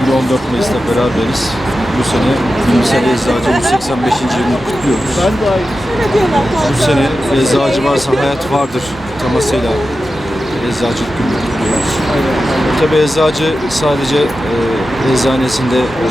14 Mayıs'ta beraberiz. Bu sene Bilimsel Eczacı 185. yılını kutluyoruz. Bu sene eczacı varsa hayat vardır temasıyla eczacılık gününü kutluyoruz. Tabii eczacı sadece e, eczanesinde e,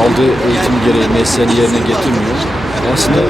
aldığı eğitim gereği mesleğini yerine getirmiyor. Aslında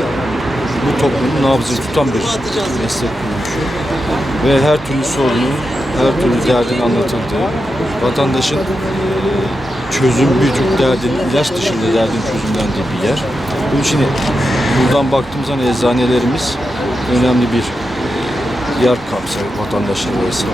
bu toplumun nabzını tutan bir meslek kuruluşu. Ve her türlü sorunu, her türlü derdin anlatıldığı, vatandaşın çözüm birçok derdin, ilaç dışında derdin çözümlendiği bir yer. Bunun için buradan baktığımız zaman eczanelerimiz önemli bir yer kapsar vatandaşlar arasında.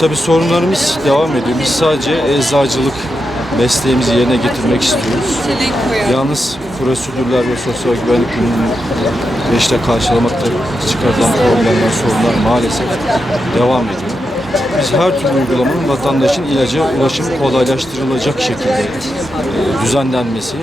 Tabii sorunlarımız devam ediyor. Biz sadece eczacılık mesleğimizi yerine getirmek istiyoruz. Yalnız prosedürler ve sosyal güvenlik ürününü beşte karşılamakta çıkarılan problemler, sorunlar maalesef devam ediyor. Biz her türlü uygulamanın vatandaşın ilaca ulaşımı kolaylaştırılacak şekilde e, düzenlenmesi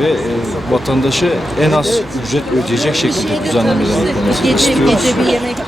ve e, vatandaşı en az ücret ödeyecek şekilde düzenlemeler yapılmasını istiyoruz.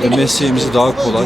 Ve mesleğimizi daha kolay,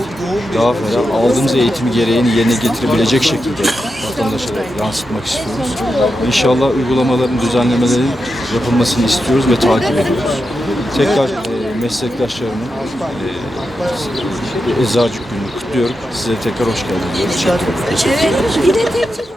daha ferah, aldığımız eğitimi gereğini yerine getirebilecek şekilde vatandaşa yansıtmak istiyoruz. İnşallah uygulamaların, düzenlemelerin yapılmasını istiyoruz ve takip ediyoruz. Tekrar e, meslektaşlarımın e, Eczacı Günü'nü kutluyorum. Size tekrar hoş geldiniz. Evet, bir de tek